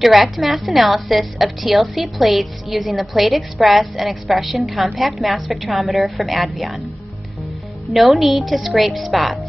Direct mass analysis of TLC plates using the Plate Express and Expression Compact Mass Spectrometer from Advion. No need to scrape spots.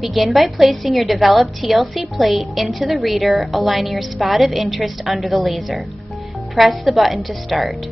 Begin by placing your developed TLC plate into the reader, aligning your spot of interest under the laser. Press the button to start.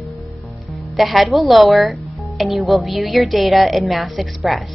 The head will lower and you will view your data in Mass Express.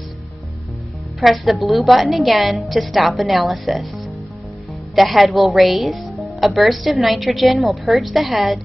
Press the blue button again to stop analysis. The head will raise, a burst of nitrogen will purge the head,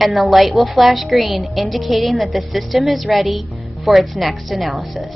and the light will flash green indicating that the system is ready for its next analysis.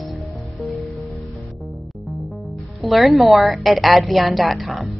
Learn more at advion.com.